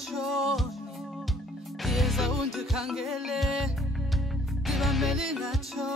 ngatsho ndiza undikhangele ndibamele ngatsho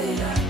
yeah.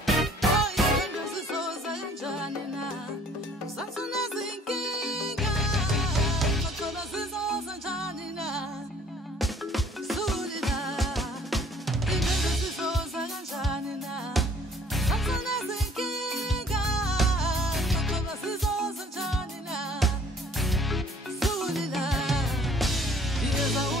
never